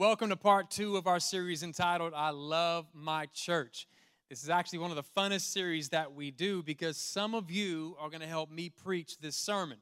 Welcome to part two of our series entitled I Love My Church. This is actually one of the funnest series that we do because some of you are going to help me preach this sermon.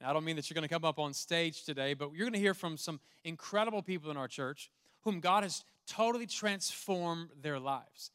And I don't mean that you're going to come up on stage today, but you're going to hear from some incredible people in our church whom God has totally transformed their lives.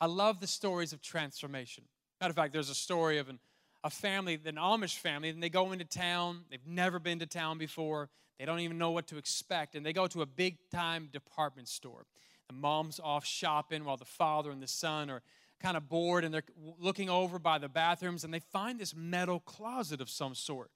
I love the stories of transformation. Matter of fact, there's a story of an, a family, an Amish family, and they go into town. They've never been to town before. They don't even know what to expect. And they go to a big time department store. The mom's off shopping while the father and the son are kind of bored and they're looking over by the bathrooms and they find this metal closet of some sort.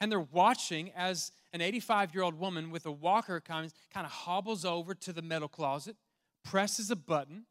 And they're watching as an 85 year old woman with a walker kind of, kind of hobbles over to the metal closet, presses a button.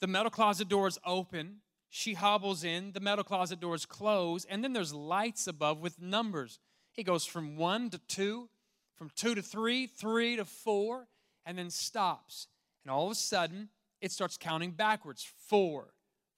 The metal closet doors open. She hobbles in. The metal closet doors close. And then there's lights above with numbers. He goes from one to two, from two to three, three to four, and then stops. And all of a sudden, it starts counting backwards four,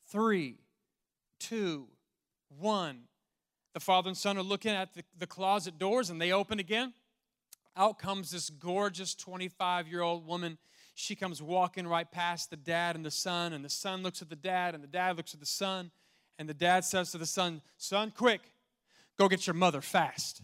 three, two, one. The father and son are looking at the, the closet doors and they open again. Out comes this gorgeous 25 year old woman. She comes walking right past the dad and the son, and the son looks at the dad, and the dad looks at the son, and the dad says to the son, Son, quick, go get your mother fast.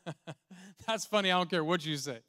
that's funny. I don't care what you say.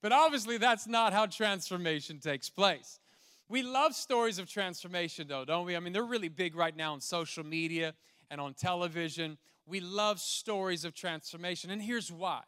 But obviously, that's not how transformation takes place. We love stories of transformation, though, don't we? I mean, they're really big right now on social media and on television. We love stories of transformation. And here's why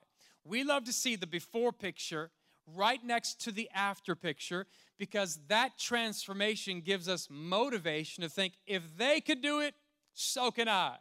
we love to see the before picture right next to the after picture because that transformation gives us motivation to think if they could do it, so can I.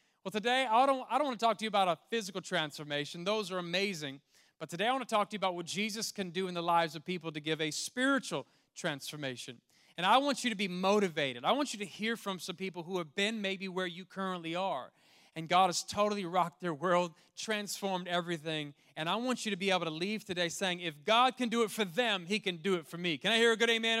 Well, today I don't, I don't want to talk to you about a physical transformation, those are amazing. But today I want to talk to you about what Jesus can do in the lives of people to give a spiritual transformation. And I want you to be motivated. I want you to hear from some people who have been maybe where you currently are. And God has totally rocked their world, transformed everything. And I want you to be able to leave today saying, if God can do it for them, He can do it for me. Can I hear a good amen,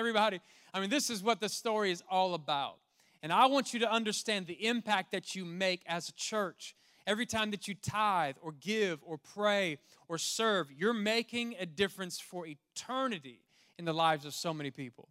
everybody? I mean, this is what the story is all about. And I want you to understand the impact that you make as a church. Every time that you tithe or give or pray or serve, you're making a difference for eternity in the lives of so many people.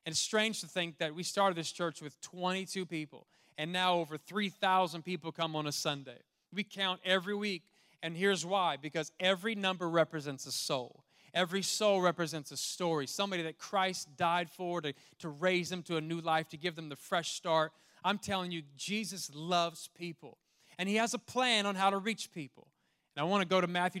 And it's strange to think that we started this church with 22 people, and now over 3,000 people come on a Sunday. We count every week, and here's why because every number represents a soul. Every soul represents a story, somebody that Christ died for to, to raise them to a new life, to give them the fresh start. I'm telling you, Jesus loves people, and He has a plan on how to reach people. And I want to go to Matthew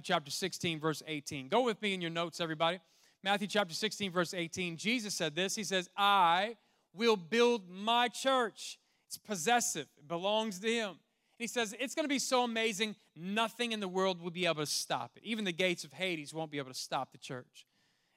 chapter 16, verse 18. Go with me in your notes, everybody. Matthew chapter 16, verse 18. Jesus said this He says, I will build my church. It's possessive, it belongs to Him. He says, It's going to be so amazing, nothing in the world will be able to stop it. Even the gates of Hades won't be able to stop the church.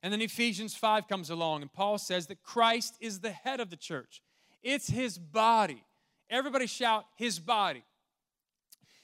And then Ephesians 5 comes along, and Paul says that Christ is the head of the church, it's his body. Everybody shout, His body.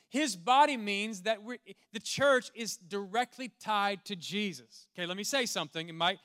His body means that we're, the church is directly tied to Jesus. Okay, let me say something. It might,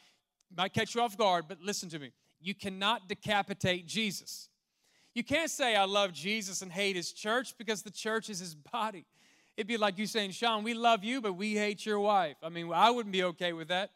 might catch you off guard, but listen to me. You cannot decapitate Jesus. You can't say, I love Jesus and hate his church because the church is his body. It'd be like you saying, Sean, we love you, but we hate your wife. I mean, I wouldn't be okay with that.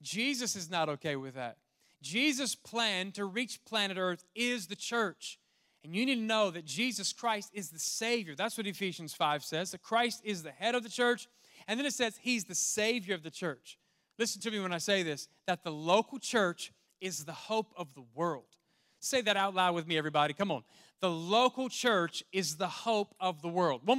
Jesus is not okay with that. Jesus' plan to reach planet Earth is the church. And you need to know that Jesus Christ is the Savior. That's what Ephesians 5 says, that Christ is the head of the church. And then it says He's the Savior of the church. Listen to me when I say this that the local church is the hope of the world. Say that out loud with me, everybody. Come on. The local church is the hope of the world. One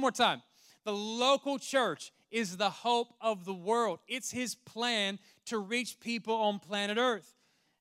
more time. The local church is the hope of the world. It's his plan to reach people on planet Earth.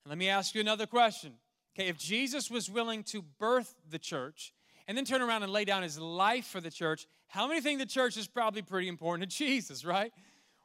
And let me ask you another question. Okay, if Jesus was willing to birth the church and then turn around and lay down his life for the church, how many think the church is probably pretty important to Jesus, right?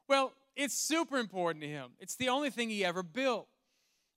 Well, it's super important to him. It's the only thing he ever built.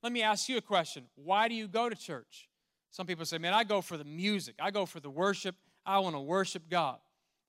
Let me ask you a question. Why do you go to church? Some people say, man, I go for the music, I go for the worship, I want to worship God.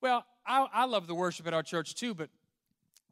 Well, I, I love the worship at our church too, but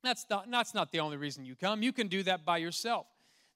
that's not, that's not the only reason you come. You can do that by yourself.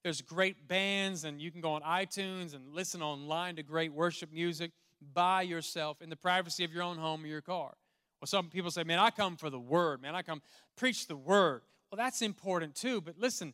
There's great bands, and you can go on iTunes and listen online to great worship music by yourself in the privacy of your own home or your car. Well, some people say, man, I come for the word, man, I come preach the word. Well, that's important too, but listen,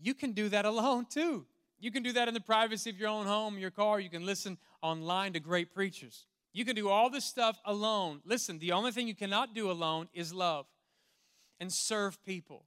you can do that alone too. You can do that in the privacy of your own home, your car. You can listen online to great preachers. You can do all this stuff alone. Listen, the only thing you cannot do alone is love and serve people.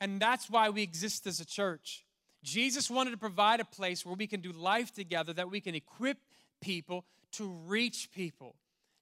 And that's why we exist as a church. Jesus wanted to provide a place where we can do life together, that we can equip people to reach people.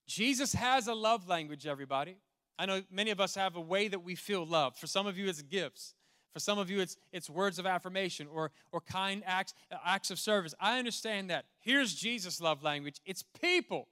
Jesus has a love language, everybody. I know many of us have a way that we feel loved. For some of you, it's gifts. For some of you, it's, it's words of affirmation or, or kind acts, acts of service. I understand that. Here's Jesus' love language it's people.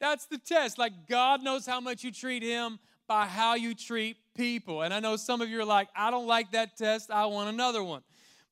That's the test. Like, God knows how much you treat Him by how you treat people. And I know some of you are like, I don't like that test. I want another one.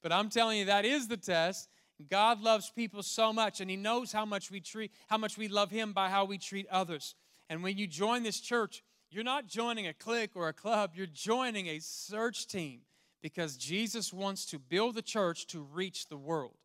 But I'm telling you, that is the test. God loves people so much, and He knows how much we treat, how much we love Him by how we treat others. And when you join this church, you're not joining a clique or a club, you're joining a search team because Jesus wants to build the church to reach the world.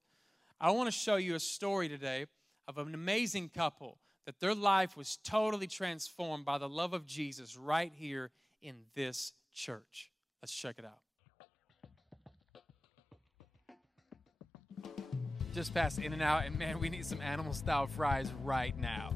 I want to show you a story today of an amazing couple that their life was totally transformed by the love of Jesus right here in this church. Let's check it out. Just past In-N-Out, and man, we need some animal style fries right now.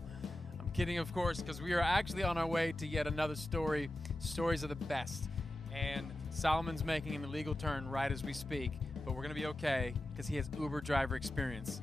I'm kidding, of course, because we are actually on our way to yet another story. Stories are the best. And Solomon's making an illegal turn right as we speak, but we're going to be okay because he has Uber driver experience.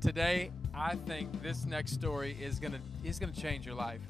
Today, I think this next story is going to is going to change your life.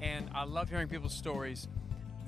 And I love hearing people's stories.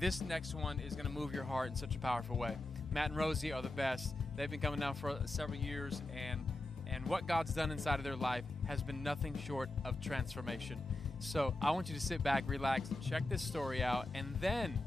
This next one is going to move your heart in such a powerful way. Matt and Rosie are the best. They've been coming now for several years and and what God's done inside of their life has been nothing short of transformation. So, I want you to sit back, relax, check this story out and then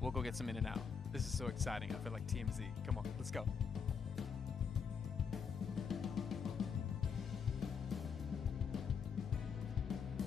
we'll go get some In-N-Out. This is so exciting. I feel like TMZ. Come on, let's go.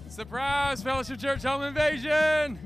Surprise, Fellowship Church home invasion.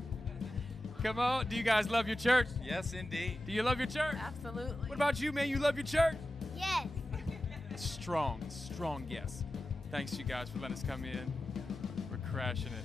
Come on. Do you guys love your church? Yes, indeed. Do you love your church? Absolutely. What about you, man? You love your church? Yes. Strong, strong yes. Thanks, you guys, for letting us come in. We're crashing it.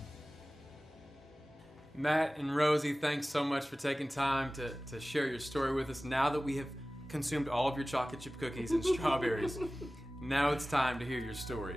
Matt and Rosie, thanks so much for taking time to, to share your story with us. Now that we have consumed all of your chocolate chip cookies and strawberries, now it's time to hear your story.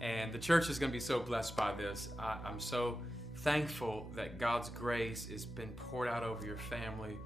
And the church is going to be so blessed by this. I, I'm so thankful that God's grace has been poured out over your family.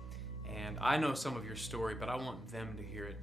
And I know some of your story, but I want them to hear it.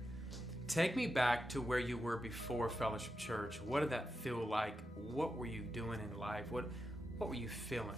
Take me back to where you were before Fellowship Church. What did that feel like? What were you doing in life? What what were you feeling?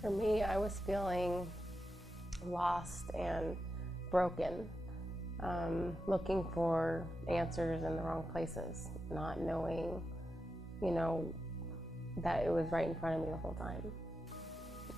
For me, I was feeling lost and broken, um, looking for answers in the wrong places, not knowing, you know, that it was right in front of me the whole time.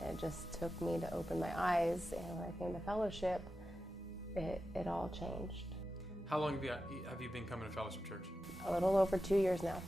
It just took me to open my eyes, and when I came to fellowship, it, it all changed. How long have you, have you been coming to Fellowship Church? A little over two years now.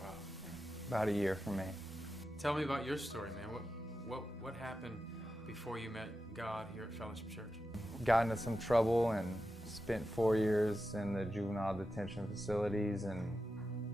Wow. About a year for me. Tell me about your story, man. What what what happened before you met God here at Fellowship Church? Got into some trouble and spent four years in the juvenile detention facilities. And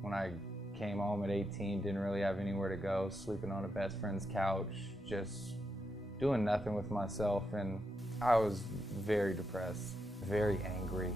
when I came home at 18, didn't really have anywhere to go, sleeping on a best friend's couch, just doing nothing with myself. And I was very depressed, very angry.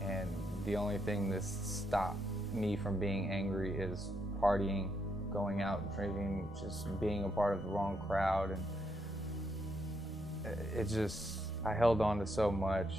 And the only thing that stopped me from being angry is partying, going out drinking, just being a part of the wrong crowd. And it just, I held on to so much.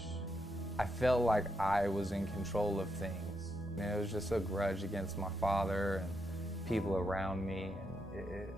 I felt like I was in control of things. And it was just a grudge against my father and people around me. And it,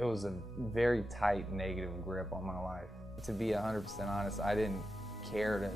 it was a very tight negative grip on my life. To be 100% honest, I didn't care to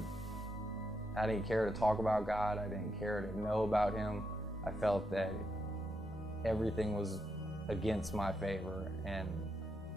I didn't care to talk about God. I didn't care to know about Him. I felt that everything was against my favor, and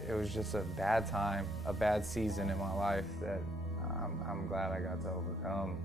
it was just a bad time, a bad season in my life that I'm, I'm glad I got to overcome.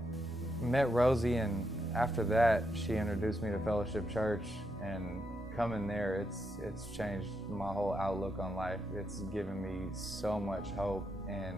Met Rosie, and after that, she introduced me to Fellowship Church, and coming there, it's it's changed my whole outlook on life. It's given me so much hope and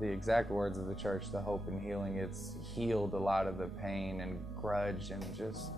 the exact words of the church, the hope and healing, it's healed a lot of the pain and grudge and just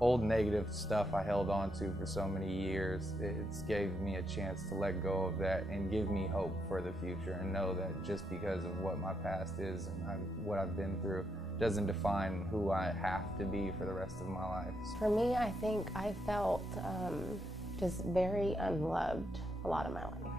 old negative stuff I held on to for so many years. It's gave me a chance to let go of that and give me hope for the future and know that just because of what my past is and I, what I've been through, doesn't define who I have to be for the rest of my life. For me, I think I felt um, just very unloved a lot of my life.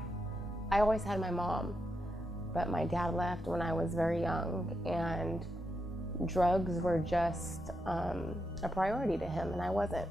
I always had my mom, but my dad left when I was very young, and drugs were just um, a priority to him, and I wasn't.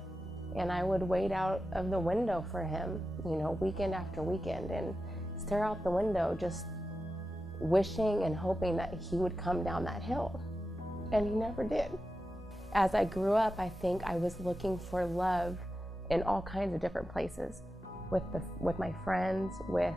And I would wait out of the window for him, you know, weekend after weekend, and stare out the window, just wishing and hoping that he would come down that hill. And he never did. As I grew up, I think I was looking for love in all kinds of different places with the with my friends, with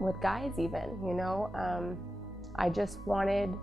with guys even, you know. Um, I just wanted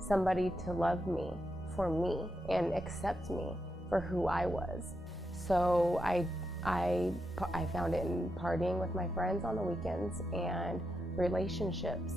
somebody to love me for me and accept me for who I was. So I I I found it in partying with my friends on the weekends and relationships.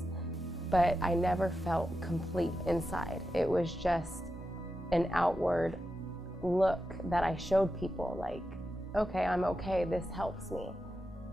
But I never felt complete inside. It was just an outward look that I showed people like, okay, I'm okay, this helps me.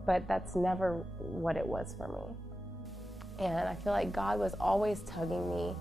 But that's never what it was for me. And I feel like God was always tugging me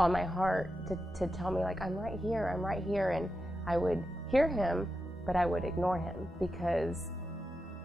on my heart to, to tell me, like, I'm right here, I'm right here. And I would hear him, but I would ignore him because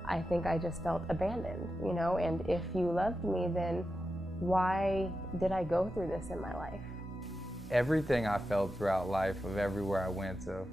I think I just felt abandoned, you know? And if you loved me, then why did I go through this in my life? Everything I felt throughout life, of everywhere I went to,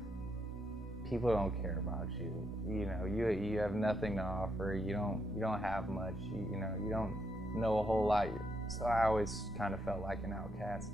people don't care about you. You know, you you have nothing to offer. You don't you don't have much. You, you know, you don't know a whole lot. So I always kind of felt like an outcast.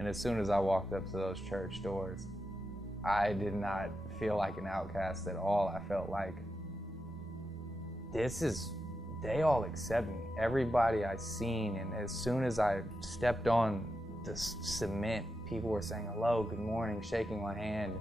And as soon as I walked up to those church doors, I did not feel like an outcast at all. I felt like this is they all accept me. Everybody I seen, and as soon as I stepped on the cement, people were saying hello, good morning, shaking my hand,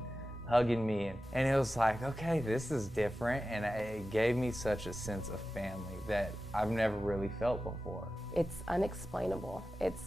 hugging me, and, and it was like, okay, this is different, and it gave me such a sense of family that I've never really felt before. It's unexplainable. It's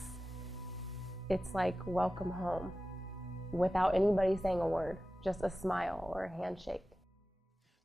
it's like welcome home, without anybody saying a word, just a smile or a handshake.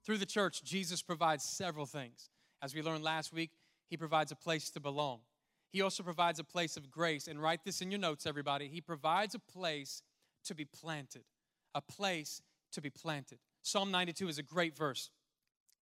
Through the church, Jesus provides several things. As we learned last week, he provides a place to belong. He also provides a place of grace. And write this in your notes, everybody. He provides a place to be planted. A place to be planted. Psalm 92 is a great verse.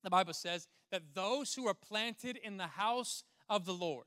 The Bible says that those who are planted in the house of the Lord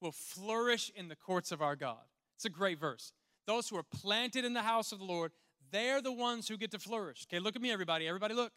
will flourish in the courts of our God. It's a great verse. Those who are planted in the house of the Lord, they're the ones who get to flourish. Okay, look at me, everybody. Everybody, look.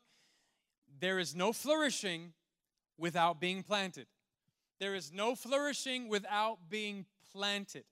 There is no flourishing without being planted. There is no flourishing without being planted.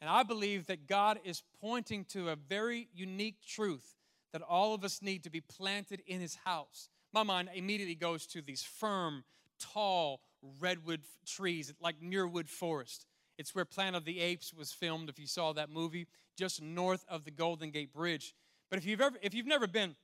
And I believe that God is pointing to a very unique truth that all of us need to be planted in His house. My mind immediately goes to these firm, tall redwood trees, like Muirwood Forest. It's where Planet of the Apes was filmed, if you saw that movie, just north of the Golden Gate Bridge. But if you've, ever, if you've never been,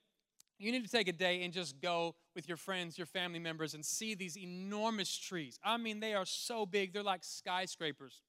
you need to take a day and just go with your friends, your family members, and see these enormous trees. I mean, they are so big, they're like skyscrapers.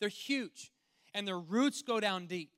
They're huge, and their roots go down deep.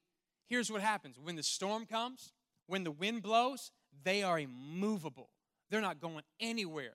Here's what happens when the storm comes, when the wind blows, they are immovable. They're not going anywhere.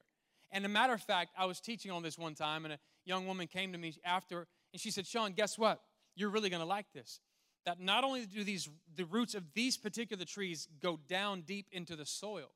And a matter of fact, I was teaching on this one time, and a young woman came to me after, and she said, Sean, guess what? You're really going to like this. That not only do these the roots of these particular trees go down deep into the soil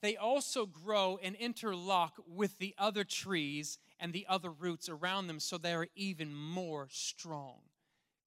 they also grow and interlock with the other trees and the other roots around them so they are even more strong.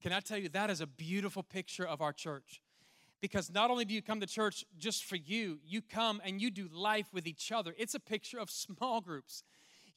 Can i tell you that is a beautiful picture of our church. Because not only do you come to church just for you you come and you do life with each other. It's a picture of small groups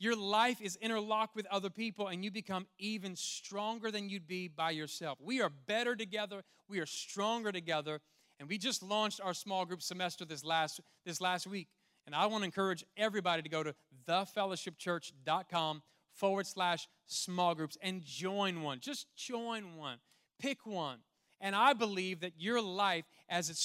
your life is interlocked with other people and you become even stronger than you'd be by yourself. We are better together, we are stronger together, and we just launched our small group semester this last this last week. And I want to encourage everybody to go to thefellowshipchurch.com forward slash small groups and join one. Just join one. Pick one. And I believe that your life, as it's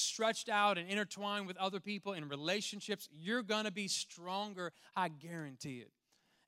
stretched out and intertwined with other people in relationships, you're going to be stronger. I guarantee it.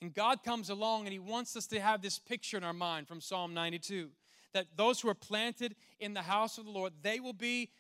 And God comes along and He wants us to have this picture in our mind from Psalm 92 that those who are planted in the house of the Lord, they will be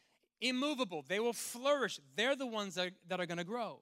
immovable, they will flourish. They're the ones that, that are going to grow.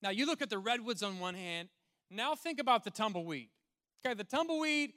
Now, you look at the redwoods on one hand, now think about the tumbleweed. Okay, the tumbleweed,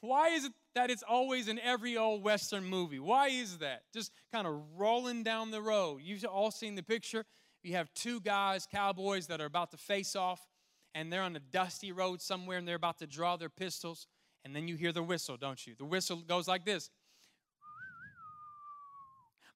Why is it that it's always in every old Western movie? Why is that? Just kind of rolling down the road. You've all seen the picture. You have two guys, cowboys, that are about to face off, and they're on a dusty road somewhere, and they're about to draw their pistols, and then you hear the whistle, don't you? The whistle goes like this.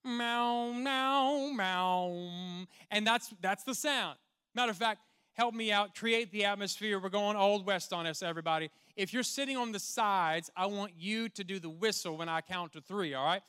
Meow, meow, meow. And that's that's the sound. Matter of fact, help me out, create the atmosphere. We're going old west on us, everybody. If you're sitting on the sides, I want you to do the whistle when I count to three, all right?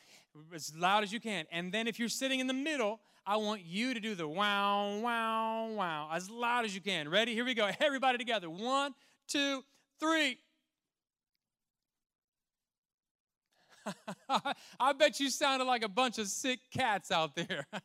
As loud as you can. And then if you're sitting in the middle, I want you to do the wow, wow, wow, as loud as you can. Ready? Here we go. Everybody together. One, two, three. I bet you sounded like a bunch of sick cats out there.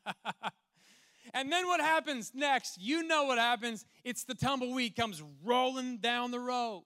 And then what happens next? You know what happens. It's the tumbleweed comes rolling down the road.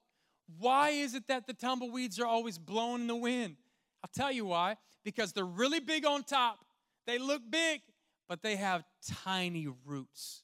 Why is it that the tumbleweeds are always blowing in the wind? I'll tell you why. Because they're really big on top. They look big, but they have tiny roots.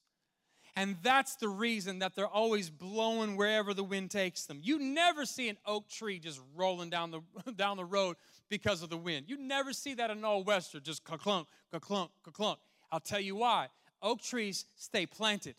And that's the reason that they're always blowing wherever the wind takes them. You never see an oak tree just rolling down the, down the road because of the wind. You never see that in all western, just clunk, clunk, clunk. I'll tell you why oak trees stay planted.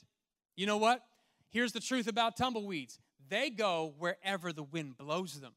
You know what? Here's the truth about tumbleweeds they go wherever the wind blows them.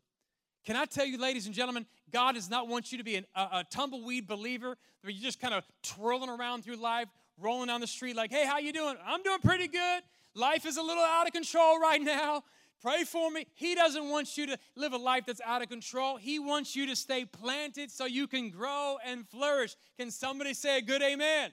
Can I tell you, ladies and gentlemen, God does not want you to be an, a, a, tumbleweed believer where you're just kind of twirling around through life, rolling down the street like, hey, how you doing? I'm doing pretty good. Life is a little out of control right now. Pray for me. He doesn't want you to live a life that's out of control. He wants you to stay planted so you can grow and flourish. Can somebody say a good amen?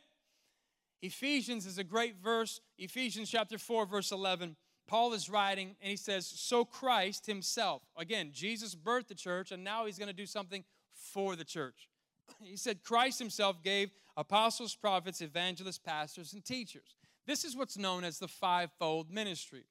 Ephesians is a great verse. Ephesians chapter 4, verse 11. Paul is writing and he says, So Christ himself, again, Jesus birthed the church and now he's going to do something for the church. He said, Christ himself gave apostles, prophets, evangelists, pastors, and teachers. This is what's known as the fivefold ministry.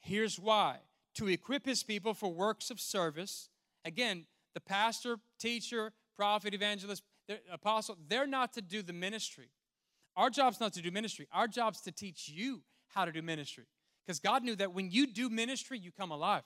Here's why to equip his people for works of service. Again, the pastor, teacher, prophet, evangelist, apostle, they're not to do the ministry. Our job's not to do ministry, our job's to teach you how to do ministry. Because God knew that when you do ministry, you come alive.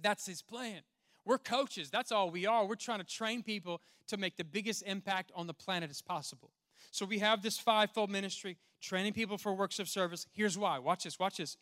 That's His plan. We're coaches, that's all we are. We're trying to train people to make the biggest impact on the planet as possible. So we have this fivefold ministry, training people for works of service. Here's why. Watch this, watch this.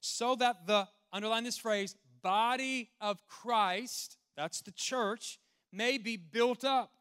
So that the, underline this phrase, body of Christ, that's the church, may be built up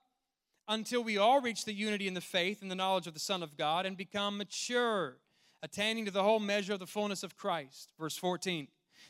until we all reach the unity in the faith and the knowledge of the Son of God and become mature, attaining to the whole measure of the fullness of Christ. Verse 14.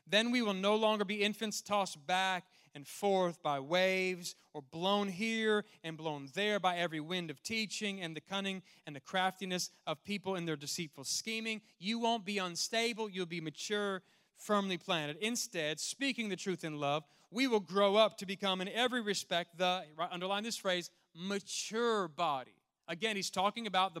Then we will no longer be infants tossed back and forth by waves, or blown here and blown there by every wind of teaching and the cunning and the craftiness of people in their deceitful scheming. You won't be unstable, you'll be mature, firmly planted. Instead, speaking the truth in love, we will grow up to become, in every respect, the, underline this phrase, mature body. Again, he's talking about the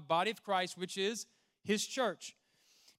body of Christ, which is his church.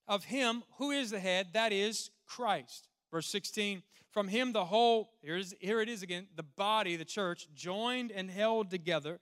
Of him who is the head, that is Christ. Verse 16, from him the whole, here's, here it is again, the body, the church, joined and held together,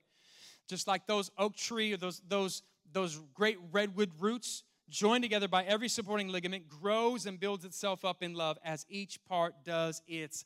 just like those oak tree or those, those, those great redwood roots, joined together by every supporting ligament, grows and builds itself up in love as each part does its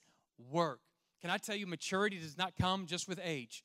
work. Can I tell you, maturity does not come just with age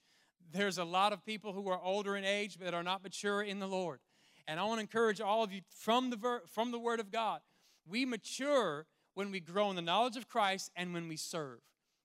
there's a lot of people who are older in age but are not mature in the Lord. And I want to encourage all of you from the, ver- from the Word of God. We mature when we grow in the knowledge of Christ and when we serve.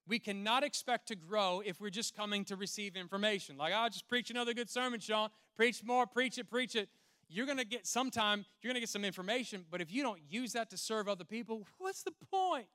We cannot expect to grow if we're just coming to receive information. Like, I'll just preach another good sermon, Sean. Preach more, preach it, preach it. You're going to get sometime, you're going to get some information, but if you don't use that to serve other people, what's the point?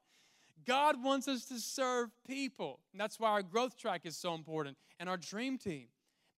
God wants us to serve people. And that's why our growth track is so important and our dream team.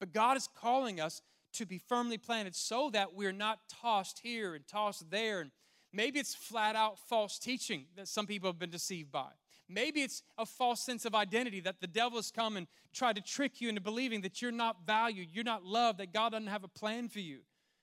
But God is calling us to be firmly planted so that we're not tossed here and tossed there. And maybe it's flat out false teaching that some people have been deceived by. Maybe it's a false sense of identity that the devil has come and tried to trick you into believing that you're not valued, you're not loved, that God doesn't have a plan for you.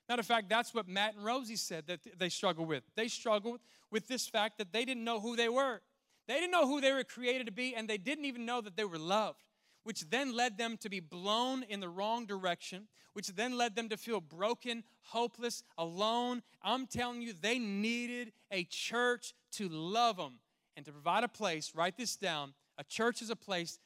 Matter of fact, that's what Matt and Rosie said that they struggle with. They struggled with this fact that they didn't know who they were. They didn't know who they were created to be, and they didn't even know that they were loved, which then led them to be blown in the wrong direction, which then led them to feel broken, hopeless, alone. I'm telling you, they needed a church to love them and to provide a place, write this down, A church is a place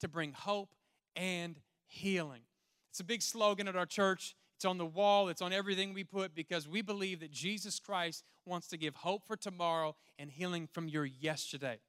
to bring hope and healing. It's a big slogan at our church. It's on the wall, it's on everything we put because we believe that Jesus Christ wants to give hope for tomorrow and healing from your yesterday.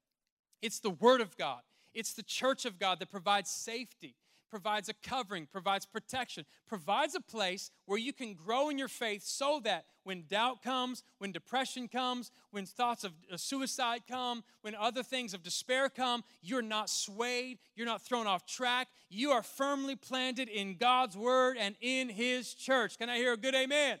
It's the Word of God, it's the church of God that provides safety provides a covering, provides protection, provides a place where you can grow in your faith so that when doubt comes, when depression comes, when thoughts of uh, suicide come, when other things of despair come, you're not swayed, you're not thrown off track. You are firmly planted in God's word and in His church. Can I hear a good amen?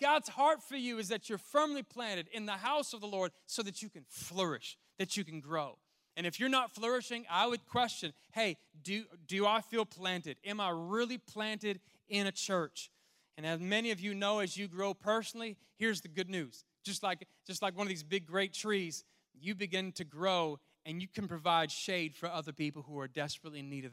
God's heart for you is that you're firmly planted in the house of the Lord so that you can flourish, that you can grow. And if you're not flourishing, I would question hey, do, do I feel planted? Am I really planted in a church? And as many of you know, as you grow personally, here's the good news. Just like, just like one of these big, great trees, you begin to grow and you can provide shade for other people who are desperately in need of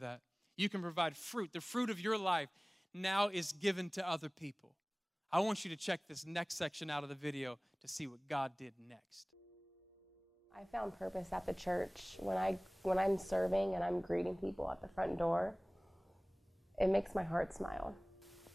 that. You can provide fruit. The fruit of your life now is given to other people. I want you to check this next section out of the video to see what God did next. I found purpose at the church when I when I'm serving and I'm greeting people at the front door. It makes my heart smile.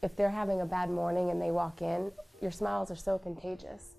If they're having a bad morning and they walk in, your smiles are so contagious.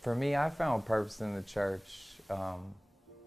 For me, I found purpose in the church. Um,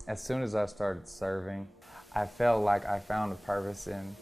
as soon as I started serving, I felt like I found a purpose in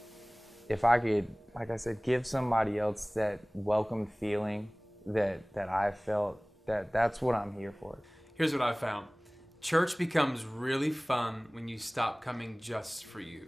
if I could, like I said, give somebody else that welcome feeling that that I felt that that's what I'm here for. Here's what I found. Church becomes really fun when you stop coming just for you.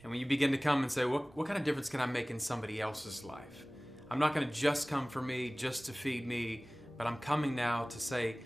And when you begin to come and say, what, what kind of difference can I make in somebody else's life? I'm not going to just come for me, just to feed me, but I'm coming now to say,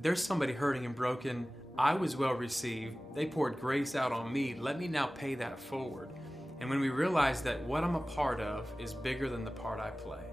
there's somebody hurting and broken. I was well received. They poured grace out on me. Let me now pay that forward. And when we realize that what I'm a part of is bigger than the part I play,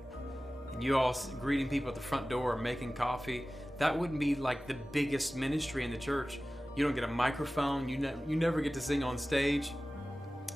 and you all greeting people at the front door making coffee, that wouldn't be like the biggest ministry in the church. You don't get a microphone. You ne- you never get to sing on stage.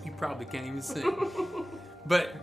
You probably can't even sing. but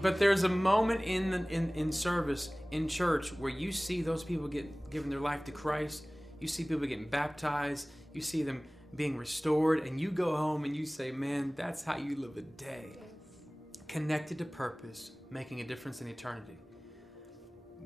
but there's a moment in the in, in service in church where you see those people get giving their life to Christ. You see people getting baptized. You see them being restored, and you go home and you say, "Man, that's how you live a day." Connected to purpose, making a difference in eternity.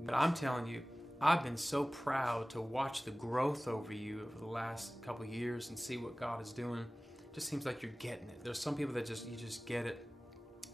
But I'm telling you, I've been so proud to watch the growth over you over the last couple years and see what God is doing. It just seems like you're getting it. There's some people that just you just get it.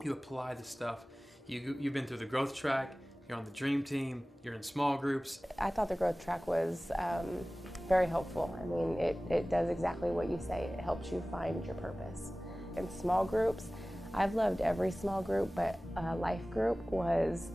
You apply the stuff. You you've been through the growth track. You're on the dream team. You're in small groups. I thought the growth track was um, very helpful. I mean, it, it does exactly what you say. It helps you find your purpose. In small groups, I've loved every small group, but life group was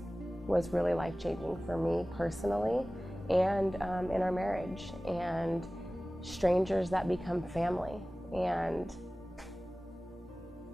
was really life changing for me personally and um, in our marriage and strangers that become family and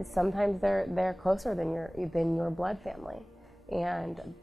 sometimes they're they're closer than your than your blood family. And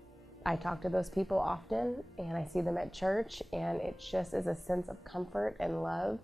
I talk to those people often and I see them at church and it just is a sense of comfort and love.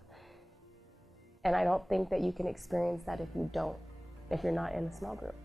And I don't think that you can experience that if you don't if you're not in a small group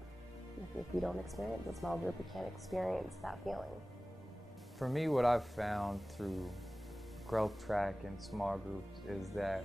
if, you don't experience a small group, you can't experience that feeling. For me, what I've found through growth track and small groups is that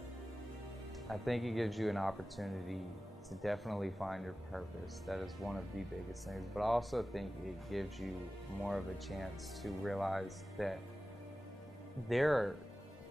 I think it gives you an opportunity to definitely find your purpose. That is one of the biggest things. But I also think it gives you more of a chance to realize that there are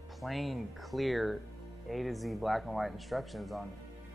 plain, clear, A to Z black and white instructions on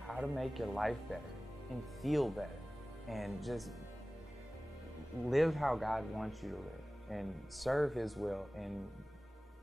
how to make your life better and feel better and just live how God wants you to live and serve His will and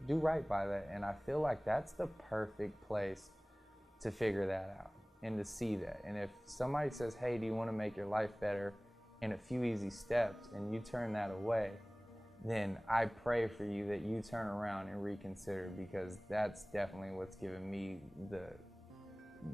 do right by that. And I feel like that's the perfect place to figure that out and to see that. And if somebody says, Hey, do you want to make your life better in a few easy steps, and you turn that away, then I pray for you that you turn around and reconsider because that's definitely what's given me the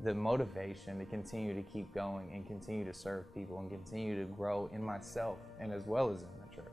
the motivation to continue to keep going and continue to serve people and continue to grow in myself and as well as in the church.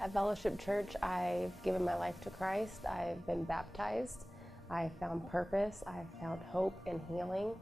At Fellowship Church, I've given my life to Christ. I've been baptized. I've found purpose. I've found hope and healing.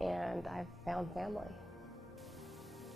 And I've found family.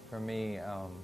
For me, um,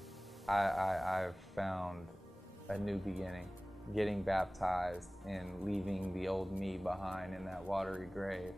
I, I, I've found a new beginning. Getting baptized and leaving the old me behind in that watery grave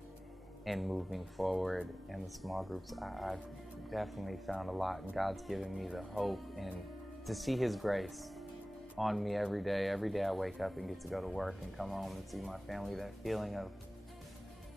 and moving forward. And the small groups, I, I've definitely found a lot, and God's given me the hope and to see His grace on me every day. Every day I wake up and get to go to work and come home and see my family. That feeling of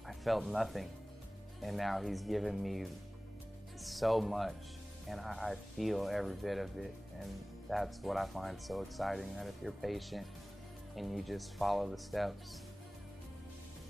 I felt nothing, and now He's given me so much, and I, I feel every bit of it. And that's what I find so exciting. That if you're patient and you just follow the steps,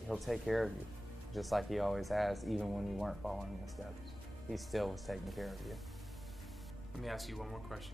He'll take care of you, just like He always has, even when you weren't following the steps. He still was taking care of you. Let me ask you one more question.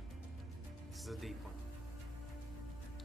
This is a deep one.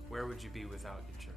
Where would you be without your church?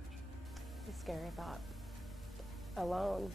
A scary thought. Alone,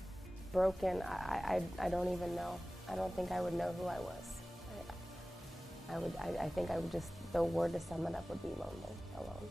broken. I, I, I don't even know. I don't think I would know who I was. I, I would. I, I think I would just. The word to sum it up would be lonely, alone.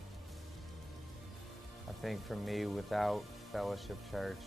I think for me, without Fellowship Church,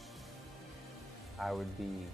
I would be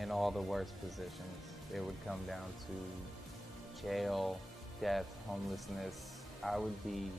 in all the worst positions. It would come down to jail, death, homelessness. I would be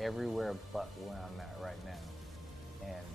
everywhere but where I'm at right now. And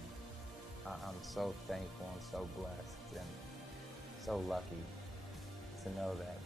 I- I'm so thankful and so blessed and so lucky to know that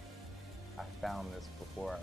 I found this before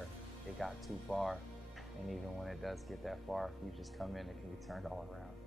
it got too far. And even when it does get that far, if you just come in, it can be turned all around.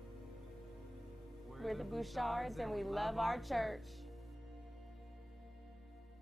We're the Bouchards and we love our church.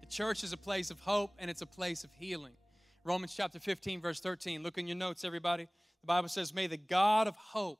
The church is a place of hope and it's a place of healing. Romans chapter 15, verse 13. Look in your notes, everybody. The Bible says, May the God of hope,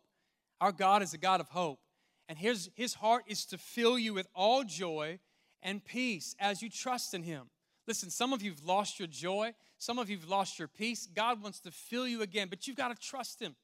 our God is a God of hope, and his, his heart is to fill you with all joy and peace as you trust in him. Listen, some of you've lost your joy, some of you've lost your peace. God wants to fill you again, but you've got to trust him.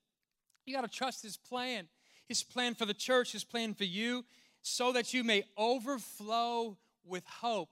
You got to trust his plan, his plan for the church, his plan for you, so that you may overflow with hope.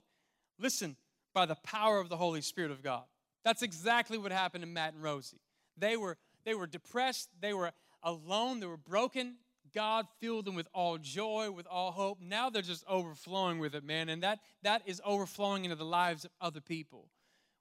Listen, by the power of the Holy Spirit of God. That's exactly what happened to Matt and Rosie. They were, they were depressed, they were alone, they were broken. God filled them with all joy, with all hope. Now they're just overflowing with it, man. And that, that is overflowing into the lives of other people.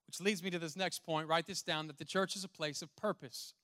Which leads me to this next point. Write this down that the church is a place of purpose.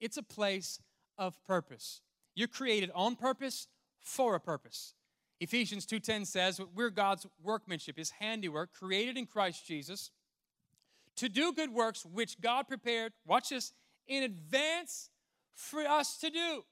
It's a place of purpose. You're created on purpose for a purpose. Ephesians 2:10 says, "We're God's workmanship, his handiwork, created in Christ Jesus to do good works which God prepared, watch this, in advance for us to do."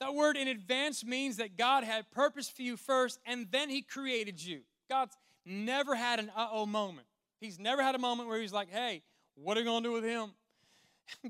That word in advance means that God had purpose for you first and then he created you. God's never had an uh-oh moment. He's never had a moment where he's like, "Hey, what are you going to do with him?"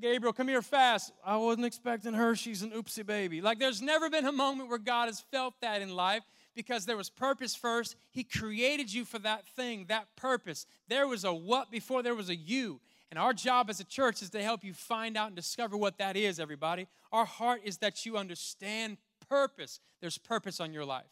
Gabriel, come here fast. I wasn't expecting her. She's an oopsie baby. Like, there's never been a moment where God has felt that in life because there was purpose first. He created you for that thing, that purpose. There was a what before there was a you. And our job as a church is to help you find out and discover what that is, everybody. Our heart is that you understand purpose. There's purpose on your life.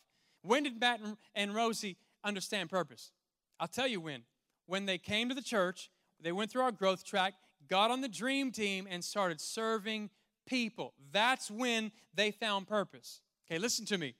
When did Matt and Rosie understand purpose? I'll tell you when. When they came to the church, they went through our growth track, got on the dream team, and started serving people. That's when they found purpose. Okay, listen to me.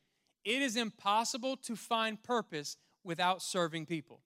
It is impossible to find purpose without serving people.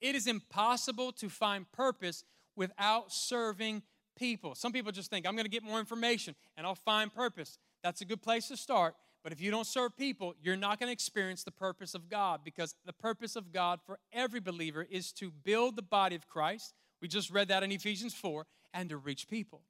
It is impossible to find purpose without serving people. Some people just think, I'm going to get more information and I'll find purpose. That's a good place to start. But if you don't serve people, you're not going to experience the purpose of God because the purpose of God for every believer is to build the body of Christ. We just read that in Ephesians 4 and to reach people.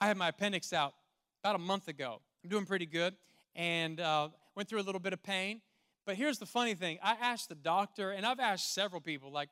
I had my appendix out about a month ago. I'm doing pretty good and uh, went through a little bit of pain. But here's the funny thing I asked the doctor, and I've asked several people, like,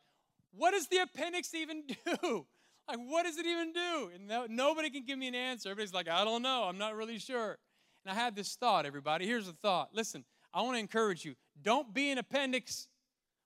what does the appendix even do? Like, what does it even do? And no, nobody can give me an answer. Everybody's like, I don't know. I'm not really sure. And I had this thought, everybody. Here's the thought. Listen, I want to encourage you. Don't be an appendix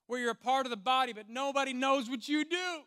where you're a part of the body, but nobody knows what you do.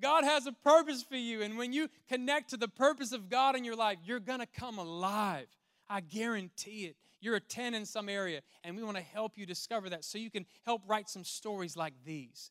God has a purpose for you. And when you connect to the purpose of God in your life, you're going to come alive. I guarantee it. You're a 10 in some area, and we want to help you discover that so you can help write some stories like these.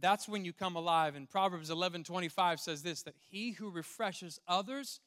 That's when you come alive. And Proverbs 11 25 says this that he who refreshes others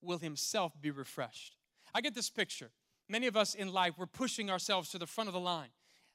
will himself be refreshed. I get this picture. Many of us in life, we're pushing ourselves to the front of the line,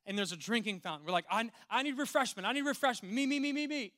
and there's a drinking fountain. We're like, I, I need refreshment. I need refreshment. Me, me, me, me, me.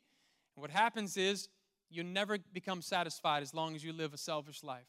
What happens is you never become satisfied as long as you live a selfish life.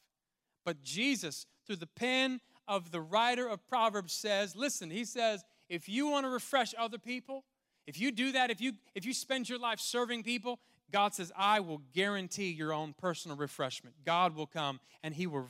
But Jesus, through the pen of the writer of Proverbs, says, listen, he says, if you want to refresh other people, if you do that, if you if you spend your life serving people, God says, I will guarantee your own personal refreshment. God will come and He will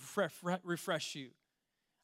refresh you.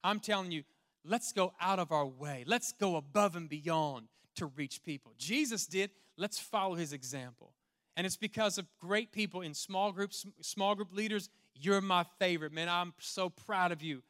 I'm telling you, let's go out of our way. Let's go above and beyond to reach people. Jesus did. Let's follow His example. And it's because of great people in small groups, small group leaders. You're my favorite, man. I'm so proud of you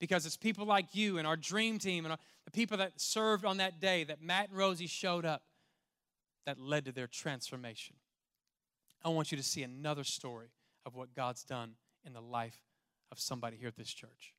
because it's people like you and our dream team and the people that served on that day that Matt and Rosie showed up that led to their transformation. I want you to see another story of what God's done in the life of somebody here at this church.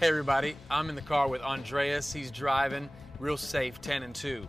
Hey, everybody, I'm in the car with Andreas. He's driving real safe 10 and 2.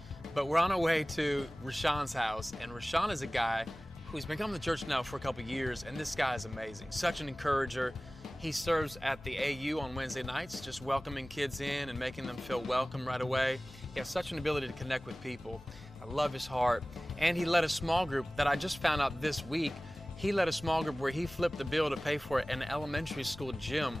But we're on our way to Rashawn's house, and Rashawn is a guy who's been coming to church now for a couple years, and this guy is amazing. Such an encourager. He serves at the AU on Wednesday nights, just welcoming kids in and making them feel welcome right away. He has such an ability to connect with people. I love his heart. And he led a small group that I just found out this week. He led a small group where he flipped the bill to pay for an elementary school gym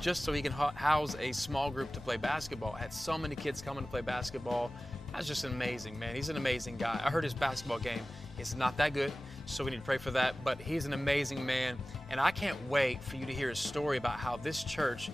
just so he can house a small group to play basketball. Had so many kids coming to play basketball. That's just amazing, man. He's an amazing guy. I heard his basketball game is not that good, so we need to pray for that. But he's an amazing man, and I can't wait for you to hear his story about how this church,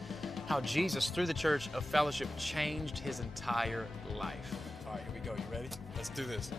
how Jesus, through the church of fellowship, changed his entire life. All right, here we go. You ready? Let's do this.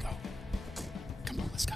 Go. Come on, let's go.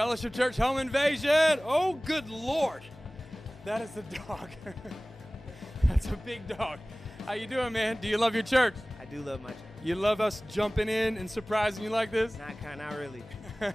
Fellowship Church home invasion. Oh, good Lord. That is a dog. That's a big dog. How you doing, man? Do you love your church? I do love my church. You love us jumping in and surprising you like this? Not kind, not really. I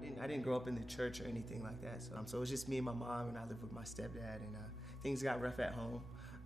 didn't, I didn't grow up in the church or anything like that. So, um, so it was just me and my mom, and I lived with my stepdad, and uh, things got rough at home.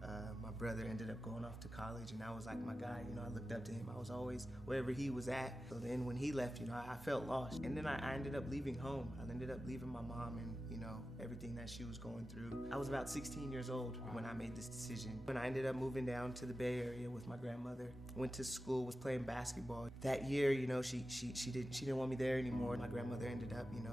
Uh, my brother ended up going off to college, and I was like my guy. You know, I looked up to him. I was always wherever he was at. So then when he left, you know, I, I felt lost. And then I, I, ended up leaving home. I ended up leaving my mom and you know everything that she was going through. I was about 16 years old when I made this decision. When I ended up moving down to the Bay Area with my grandmother, went to school, was playing basketball. That year, you know, she she she didn't she didn't want me there anymore. My grandmother ended up, you know,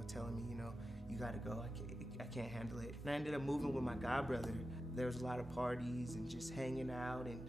telling me, you know, you gotta go. I can't I can't handle it. And I ended up moving with my god brother there was a lot of parties and just hanging out and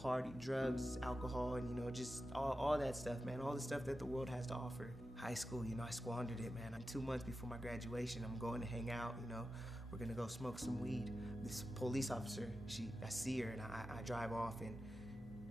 party drugs alcohol and you know just all, all that stuff man. All the stuff that the world has to offer. High school you know i squandered it man. Two months before my graduation i'm going to hang out you know. We're gonna go smoke some weed. This police officer she i see her and i, I drive off and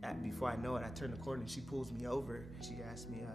at, before i know it i turn the corner and she pulls me over. She asks me uh,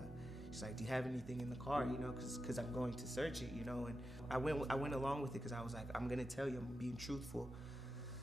she's like do you have anything in the car you know because because i'm going to search it you know and i went i went along with it because i was like i'm gonna tell you i'm being truthful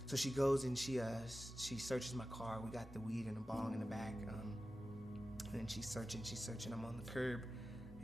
so she goes and she uh she searches my car. We got the weed and the bong in the back. Um, and she's searching, she's searching. I'm on the curb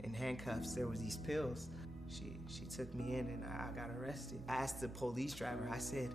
in handcuffs. There was these pills. She she took me in and I, got arrested. I asked the police driver. I said,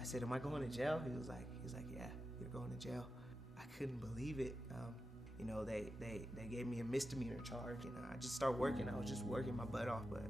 I said, "Am I going to jail?" He was like, he was like, "Yeah, you're going to jail." I couldn't believe it. Um, you know, they they they gave me a misdemeanor charge, and I just started working. I was just working my butt off, but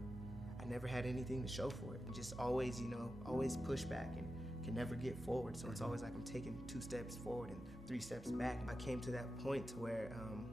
I never had anything to show for it. just always, you know, always push back and can never get forward. So it's always like I'm taking two steps forward and three steps back. I came to that point to where um,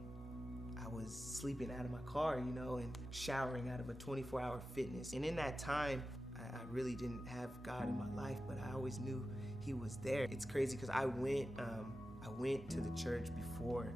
I was sleeping out of my car, you know, and showering out of a 24 hour fitness. And in that time, I, I really didn't have God in my life, but I always knew He was there. It's crazy because I went, um, I went to the church before.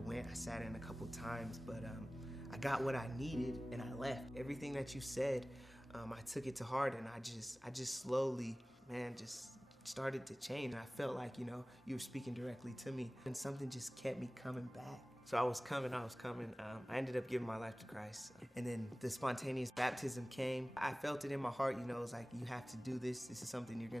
Went, I sat in a couple times, but um, I got what I needed and I left. Everything that you said, um, I took it to heart, and I just, I just slowly, man, just started to change. And I felt like, you know, you were speaking directly to me, and something just kept me coming back. So I was coming, I was coming. Um, I ended up giving my life to Christ. And then the spontaneous baptism came. I felt it in my heart, you know, it was like, you have to do this. This is something you're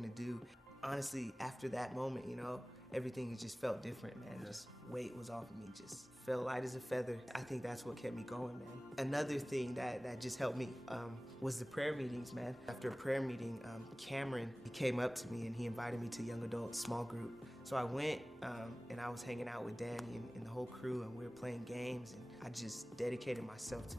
to do. Honestly, after that moment, you know, everything just felt different, man. Just weight was off of me, just felt light as a feather. I think that's what kept me going, man. Another thing that, that just helped me um, was the prayer meetings, man. After a prayer meeting, um, Cameron, he came up to me and he invited me to young adult small group. So I went um, and I was hanging out with Danny and, and, the whole crew and we were playing games and I just dedicated myself to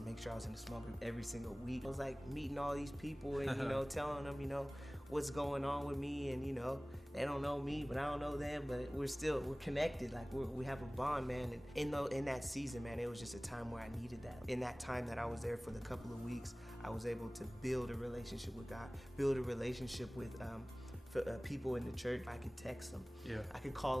make sure I was in the small group every single week. I was like meeting all these people and you know telling them you know what's going on with me and you know they don't know me but I don't know them but we're still we're connected like we're, we have a bond man and in the, in that season man it was just a time where I needed that in that time that I was there for the couple of weeks I was able to build a relationship with God build a relationship with um, for, uh, people in the church I could text them Yeah. I could call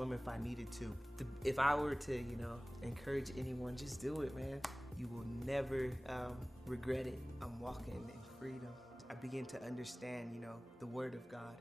them if I needed to. If I were to, you know, encourage anyone, just do it, man. You will never um, regret it. I'm walking in freedom. I begin to understand, you know, the Word of God.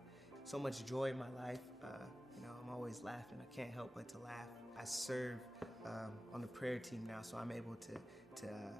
So much joy in my life. Uh, you know, I'm always laughing. I can't help but to laugh. I serve um, on the prayer team now, so I'm able to to uh,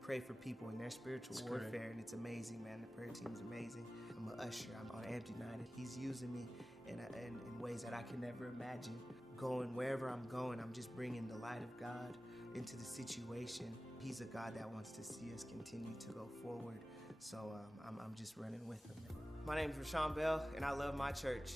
pray for people in their spiritual That's great. warfare, and it's amazing, man. The prayer team is amazing. I'm an usher. I'm on Amp United. He's using me in, in, in ways that I can never imagine. Going wherever I'm going, I'm just bringing the light of God into the situation. He's a God that wants to see us continue to go forward. So um, I'm, I'm just running with him. My name is Rashawn Bell, and I love my church.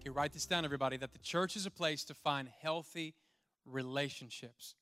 Okay, write this down, everybody, that the church is a place to find healthy relationships.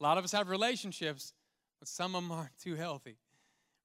A lot of us have relationships, but some of them aren't too healthy.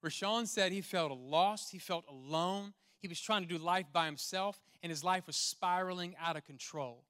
Rashawn said he felt lost, he felt alone, he was trying to do life by himself, and his life was spiraling out of control.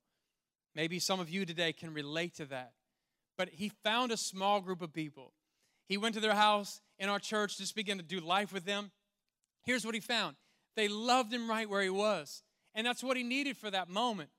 Maybe some of you today can relate to that. But he found a small group of people. He went to their house in our church, just began to do life with them. Here's what he found they loved him right where he was. And that's what he needed for that moment.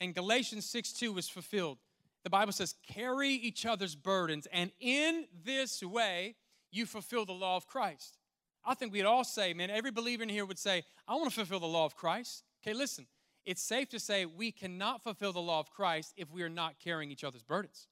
And Galatians 6 2 was fulfilled. The Bible says, carry each other's burdens, and in this way you fulfill the law of Christ. I think we'd all say, man, every believer in here would say, I want to fulfill the law of Christ. Okay, listen, it's safe to say we cannot fulfill the law of Christ if we are not carrying each other's burdens.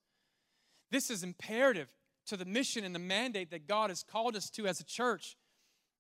This is imperative to the mission and the mandate that God has called us to as a church.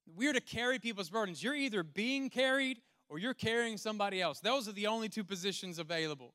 We're to carry people's burdens. You're either being carried or you're carrying somebody else. Those are the only two positions available.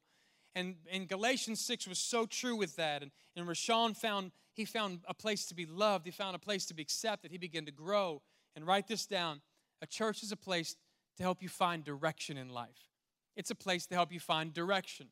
And, and Galatians 6 was so true with that. And, and Rashawn found, he found a place to be loved. He found a place to be accepted. He began to grow. And write this down. A church is a place to help you find direction in life. It's a place to help you find direction.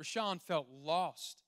Rashawn felt lost.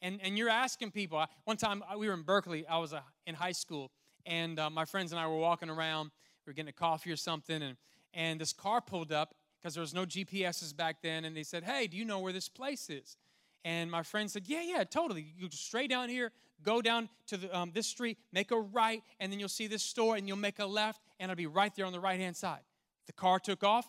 And, and you're asking people. One time we were in Berkeley. I was uh, in high school, and uh, my friends and I were walking around. We were getting a coffee or something, and, and this car pulled up because there was no GPSs back then. And they said, "Hey, do you know where this place is?" And my friend said, "Yeah, yeah, totally. You go straight down here, go down to the, um, this street, make a right, and then you'll see this store, and you'll make a left, and it'll be right there on the right hand side." The car took off.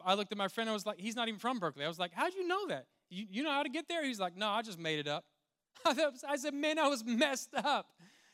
I looked at my friend. I was like, "He's not even from Berkeley." I was like, "How'd you know that? You, you know how to get there?" He's like, "No, I just made it up." I said, "Man, I was messed up.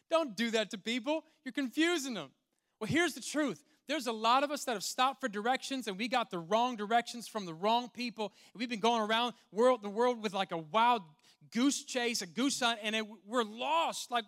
Don't do that to people. You're confusing them." Well, here's the truth. There's a lot of us that have stopped for directions and we got the wrong directions from the wrong people. We've been going around world, the world with like a wild goose chase, a goose hunt, and it, we're lost. Like,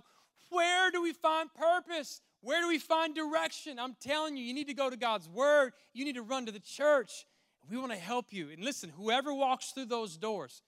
where do we find purpose? Where do we find direction? I'm telling you, you need to go to God's Word. You need to run to the church. We want to help you. And listen, whoever walks through those doors,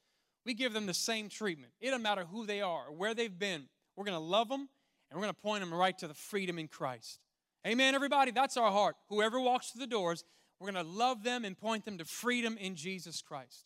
we give them the same treatment. It doesn't matter who they are or where they've been. We're going to love them and we're going to point them right to the freedom in Christ. Amen, everybody. That's our heart. Whoever walks through the doors, we're going to love them and point them to freedom in Jesus Christ.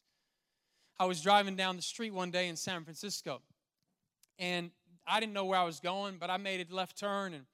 I was driving down the street one day in San Francisco, and I didn't know where I was going, but I made a left turn, and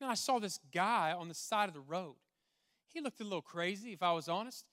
man, I saw this guy on the side of the road. He looked a little crazy, if I was honest.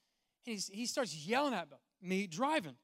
And he starts yelling at me driving.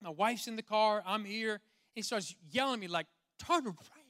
My wife's in the car, I'm here. He starts yelling at me like, turn around.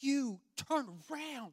You turn around.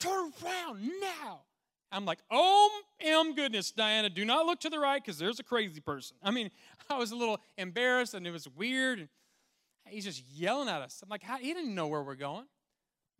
Turn around now. I'm like, oh, m goodness, Diana, do not look to the right because there's a crazy person. I mean, I was a little embarrassed and it was weird. He's just yelling at us. I'm like, How? he didn't know where we're going.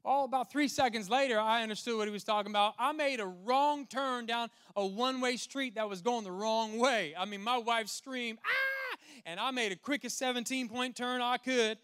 All about three seconds later, I understood what he was talking about. I made a wrong turn down a one way street that was going the wrong way. I mean, my wife screamed, ah! And I made a quickest 17 point turn I could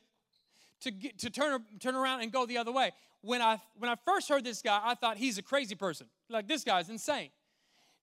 to, get, to turn, turn around and go the other way. When I, when I first heard this guy, I thought he's a crazy person. Like, this guy's insane.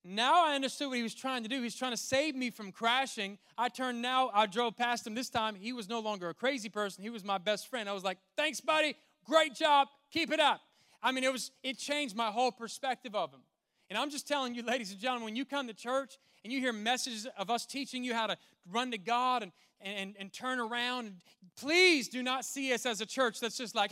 Now I understood what he was trying to do. He's trying to save me from crashing. I turned now, I drove past him this time. He was no longer a crazy person. He was my best friend. I was like, thanks, buddy. Great job. Keep it up. I mean, it was it changed my whole perspective of him. And I'm just telling you, ladies and gentlemen, when you come to church and you hear messages of us teaching you how to run to God and and, and, turn around. Please do not see us as a church that's just like,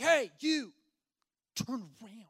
hey, you, turn around.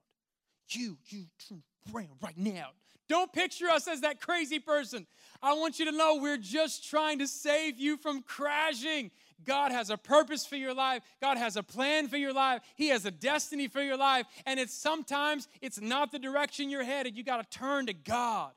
You, you, turn around right now. Don't picture us as that crazy person. I want you to know we're just trying to save you from crashing. God has a purpose for your life. God has a plan for your life. He has a destiny for your life. And it's sometimes it's not the direction you're headed. You got to turn to God.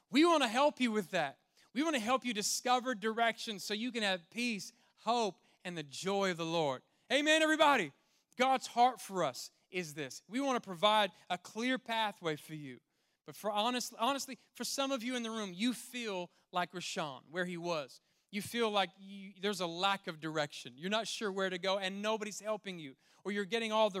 We want to help you with that. We want to help you discover direction so you can have peace, hope, and the joy of the Lord. Amen, everybody. God's heart for us is this. We want to provide a clear pathway for you. But for honest, honestly, for some of you in the room, you feel like Rashawn, where he was. You feel like you, there's a lack of direction. You're not sure where to go, and nobody's helping you, or you're getting all the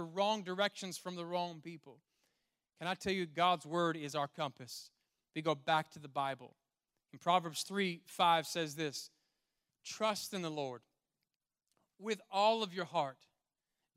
wrong directions from the wrong people. Can I tell you, God's word is our compass. We go back to the Bible. In Proverbs 3 5 says this Trust in the Lord with all of your heart.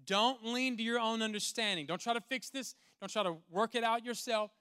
Don't lean to your own understanding. Don't try to fix this. Don't try to work it out yourself.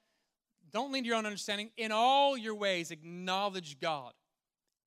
Don't lean to your own understanding. In all your ways, acknowledge God.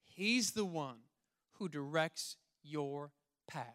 He's the one who directs your path.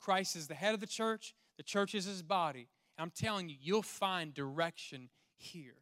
Christ is the head of the church, the church is his body. I'm telling you, you'll find direction here.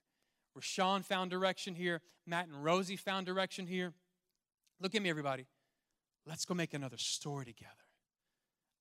Rashawn found direction here. Matt and Rosie found direction here. Look at me, everybody. Let's go make another story together.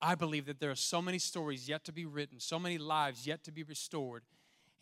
I believe that there are so many stories yet to be written, so many lives yet to be restored.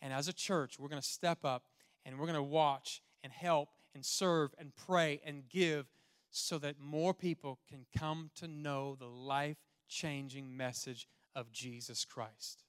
And as a church, we're going to step up and we're going to watch and help and serve and pray and give so that more people can come to know the life changing message of Jesus Christ.